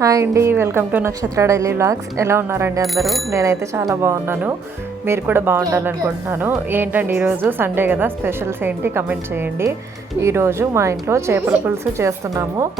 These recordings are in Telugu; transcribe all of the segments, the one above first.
హాయ్ అండి welcome to Nakshatra daily vlogs. ఎలా ఉన్నారండి అందరూ? నేనైతే చాలా బాగున్నాను. మీరు కూడా బాగుండాలనుకుంటున్నాను. ఏంటండి ఈరోజు? సండే కదా స్పెషల్స్ ఏంటి? కమెంట్ చేయండి. ఈరోజు మా ఇంట్లో చేపల పులుసు చేస్తున్నాము.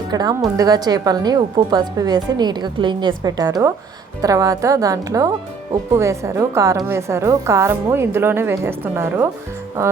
ఇక్కడ ముందుగా చేపల్ని ఉప్పు పసుపు వేసి నీట్గా క్లీన్ చేసి పెట్టారు. తర్వాత దాంట్లో ఉప్పు వేశారు కారం వేశారు. కారము ఇందులోనే వేసేస్తున్నారు.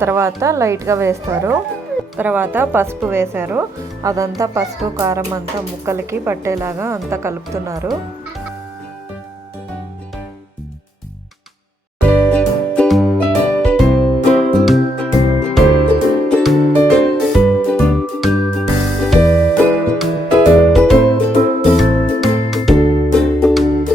తర్వాత లైట్గా వేస్తారు. తర్వాత పసుపు వేశారు. అదంతా పసుపు కారం అంతా ముక్కలకి పట్టేలాగా అంతా కలుపుతున్నారు.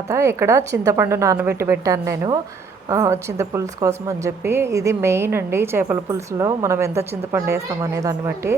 తర్వాత ఇక్కడ చింతపండు నానబెట్టి పెట్టాను నేను. చింతపులుసు కోసం అని చెప్పి. ఇది మెయిన్ అండి. చేపల పులుసులో మనం ఎంత చింతపండు వేస్తాం అనే దాన్ని బట్టి.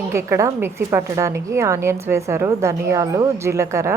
ఇంక ఇక్కడ మిక్సీ పట్టడానికి ఆనియన్స్ వేశారు. ధనియాలు జీలకర్ర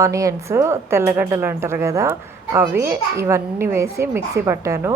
ఆనియన్స్ తెల్లగడ్డలు అంటారు కదా అవి ఇవన్నీ వేసి మిక్సీ పట్టాను.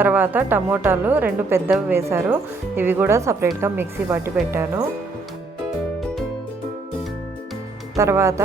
తర్వాత టమోటాలు రెండు పెద్దవి వేశారు. ఇవి కూడా సపరేట్గా మిక్సీ పట్టి పెట్టాను. తర్వాత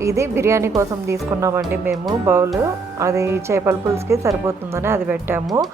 ఇది బిర్యానీ కోసం తీసుకున్నామండి మేము బౌల్. అది చేపల పులుసుకి సరిపోతుందని అది పెట్టాము.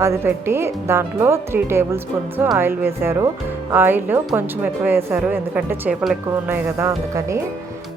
అది పెట్టి దాంట్లో త్రీ టేబుల్ స్పూన్స్ ఆయిల్ వేశారు. ఆయిల్ కొంచెం ఎక్కువ వేశారు ఎందుకంటే చేపలు ఎక్కువ ఉన్నాయి కదా అందుకని.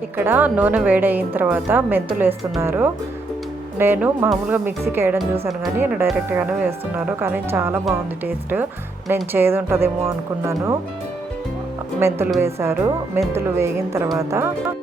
ఇక్కడ నూనె వేడయిన తర్వాత మెంతులు వేస్తున్నారు. నేను మామూలుగా మిక్సీకి వేయడం చూసాను కానీ నేను డైరెక్ట్గానే వేస్తున్నారు. కానీ చాలా బాగుంది టేస్ట్. నేను చేదు ఉంటుందేమో అనుకున్నాను. మెంతులు వేశారు. మెంతులు వేగిన తర్వాత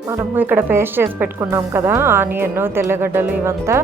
మనము ఇక్కడ పేస్ట్ చేసి పెట్టుకున్నాం కదా ఆనియన్ తెల్లగడ్డలు ఇవంతా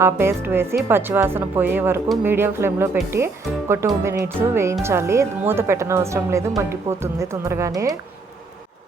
ఆ పేస్ట్ వేసి పచ్చివాసన పోయే వరకు మీడియం ఫ్లేమ్లో పెట్టి ఒక టూ మినిట్స్ వేయించాలి. మూత పెట్టనవసరం లేదు మగ్గిపోతుంది తొందరగానే.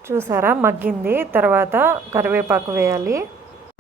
చూసారా? మగ్గింది. తర్వాత కరివేపాకు వేయాలి.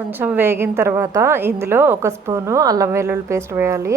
కొంచెం వేగిన తర్వాత ఇందులో ఒక స్పూను అల్లం వెల్లుల్లి పేస్ట్ వేయాలి.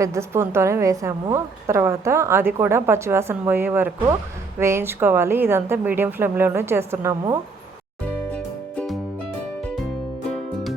పెద్ద స్పూన్తోనే వేసాము. తర్వాత అది కూడా పచ్చివాసన పోయే వరకు వేయించుకోవాలి. ఇదంతా మీడియం ఫ్లేమ్లోనే చేస్తున్నాము.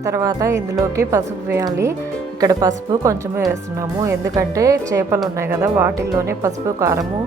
తర్వాత ఇందులోకి పసుపు వేయాలి. ఇక్కడ పసుపు కొంచెమే వేస్తున్నాము. ఎందుకంటే చేపలు ఉన్నాయి కదా వాటిల్లోనే పసుపు కారము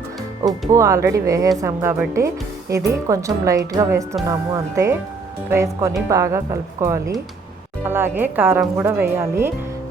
ఉప్పు ఆల్రెడీ వేసేసాం కాబట్టి ఇది కొంచెం లైట్గా వేస్తున్నాము అంతే. వేసుకొని బాగా కలుపుకోవాలి. అలాగే కారం కూడా వేయాలి.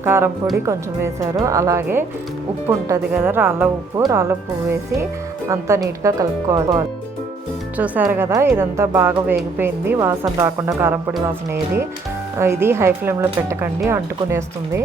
కారం పొడి కొంచెం వేశారు. అలాగే ఉప్పు ఉంటుంది కదా రాళ్ళ ఉప్పు. రాళ్ళ ఉప్పు వేసి అంతా నీట్గా కలుపుకోవాలి. చూసారు కదా ఇదంతా బాగా వేగిపోయింది. వాసన రాకుండా కారం పొడి వాసన ఏది? ఇది హై ఫ్లేమ్లో పెట్టకండి అంటుకునేస్తుంది.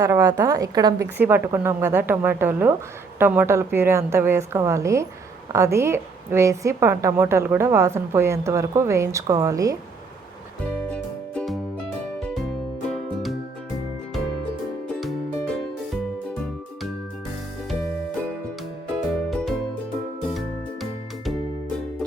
తర్వాత ఇక్కడ మిక్సీ పట్టుకున్నాం కదా టొమాటోలు. టొమాటోల ప్యూరీ అంతా వేసుకోవాలి. అది వేసి టమాటాలు టమోటాలు కూడా వాసన పోయేంత వరకు వేయించుకోవాలి.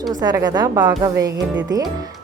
చూసారు కదా బాగా వేగింది ఇది.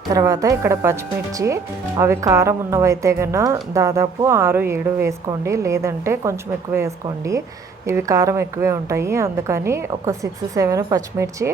తర్వాత ఇక్కడ పచ్చిమిర్చి అవి కారం ఉన్నవైతే కన్నా దాదాపు ఆరు ఏడు వేసుకోండి. లేదంటే కొంచెం ఎక్కువ వేసుకోండి. ఇవి కారం ఎక్కువే ఉంటాయి. అందుకని ఒక సిక్స్ సెవెన్ పచ్చిమిర్చి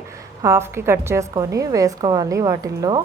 హాఫ్కి కట్ చేసుకొని వేసుకోవాలి వాటిల్లో.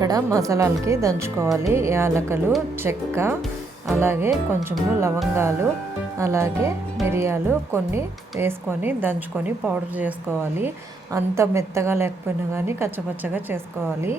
ఇక్కడ మసాలాలకి దంచుకోవాలి. యాలకలు చెక్క అలాగే కొంచెము లవంగాలు అలాగే మిరియాలు కొన్ని వేసుకొని దంచుకొని పౌడర్ చేసుకోవాలి. అంత మెత్తగా లేకపోయినా కానీ కచ్చపచ్చగా చేసుకోవాలి.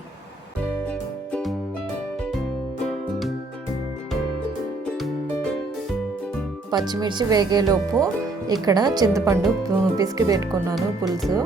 పచ్చిమిర్చి వేగేలోపు ఇక్కడ చింతపండు పిసికి పెట్టుకున్నాను పులుసు.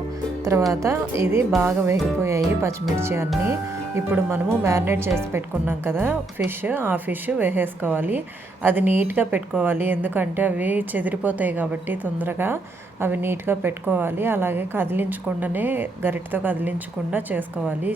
తర్వాత ఇది బాగా వేగిపోయాయి పచ్చిమిర్చి అన్నీ. ఇప్పుడు మనము మ్యారినేట్ చేసి పెట్టుకున్నాం కదా ఫిష్ ఆ ఫిష్ వేసేసుకోవాలి. అది నీట్గా పెట్టుకోవాలి. ఎందుకంటే అవి చెదిరిపోతాయి కాబట్టి తొందరగా అవి నీట్గా పెట్టుకోవాలి. అలాగే కదిలించకుండానే గరిటతో కదిలించకుండా చేసుకోవాలి.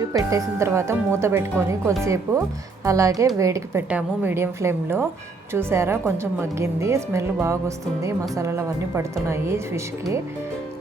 ఫిష్ పెట్టేసిన తర్వాత మూత పెట్టుకొని కొద్దిసేపు అలాగే వేడికి పెట్టాము మీడియం ఫ్లేమ్లో. చూసారా? కొంచెం మగ్గింది స్మెల్ బాగా వస్తుంది మసాలాలు అవన్నీ పడుతున్నాయి ఫిష్కి.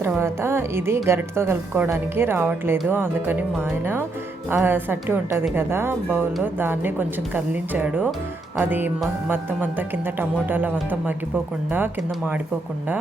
తర్వాత ఇది గరిటతో కలుపుకోవడానికి రావట్లేదు అందుకని మా ఆయన ఆ సట్టు ఉంటుంది కదా బౌల్ దాన్ని కొంచెం కదిలించాడు. అది మొత్తం అంతా కింద టమోటాలు అవంతా మగ్గిపోకుండా కింద మాడిపోకుండా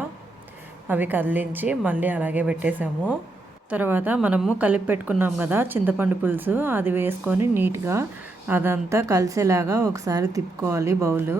అవి కదిలించి మళ్ళీ అలాగే పెట్టేశాము. తర్వాత మనము కలిపి పెట్టుకున్నాం కదా చింతపండు పులుసు. అది వేసుకొని నీట్గా అదంతా కలిసేలాగా ఒకసారి తిప్పుకోవాలి బౌలు.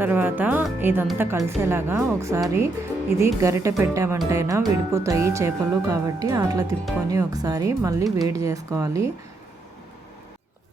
తర్వాత ఇదంతా కలిసేలాగా ఒకసారి ఇది గరిటె పెట్టామంటైనా విడిపోతాయి చేపలు కాబట్టి అట్లా తిప్పుకొని ఒకసారి మళ్ళీ వేడి చేసుకోవాలి.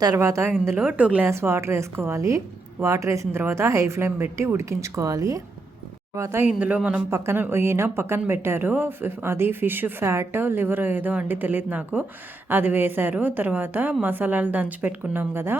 తర్వాత ఇందులో టూ గ్లాస్ వాటర్ వేసుకోవాలి. వాటర్ వేసిన తర్వాత హై ఫ్లేమ్ పెట్టి ఉడికించుకోవాలి. తర్వాత ఇందులో మనం పక్కన ఈయన పక్కన పెట్టారు. అది ఫిష్ ఫ్యాట్ లివర్ ఏదో అండి తెలియదు నాకు. అది వేశారు. తర్వాత మసాలాలు దంచి పెట్టుకున్నాం కదా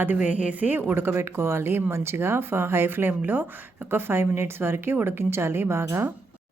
అది వేసేసి ఉడకబెట్టుకోవాలి మంచిగా. హై ఫ్లేమ్లో ఒక ఫైవ్ మినిట్స్ వరకు ఉడికించాలి బాగా.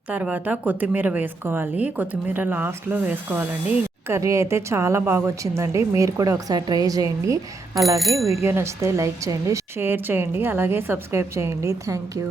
తర్వాత కొత్తిమీర వేసుకోవాలి. కొత్తిమీర లాస్ట్లో వేసుకోవాలండి. కర్రీ అయితే చాలా బాగా వచ్చిందండి మీరు కూడా ఒకసారి ట్రై చేయండి. అలాగే వీడియో నచ్చితే లైక్ చేయండి షేర్ చేయండి అలాగే సబ్స్క్రైబ్ చేయండి. Thank you.